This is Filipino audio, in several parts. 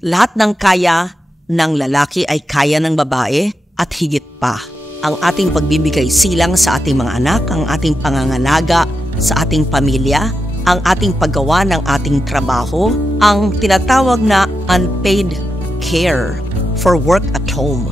Lahat ng kaya ng lalaki ay kaya ng babae at higit pa. Ang ating pagbibigay silang sa ating mga anak, ang ating pangangalaga sa ating pamilya, ang ating paggawa ng ating trabaho, ang tinatawag na unpaid care for work at home.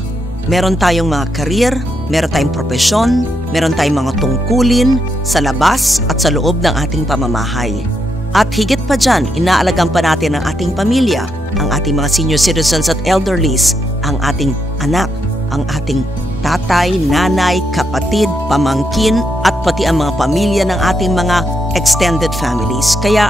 Meron tayong mga career, meron tayong profesyon, meron tayong mga tungkulin sa labas at sa loob ng ating pamamahay. At higit pa dyan, inaalagaan pa natin ang ating pamilya, ang ating mga senior citizens at elderlies, ang ating anak, ang ating tatay, nanay, kapatid, pamangkin, at pati ang mga pamilya ng ating mga extended families. Kaya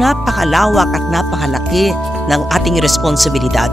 napakalawak at napakalaki ng ating responsibilidad.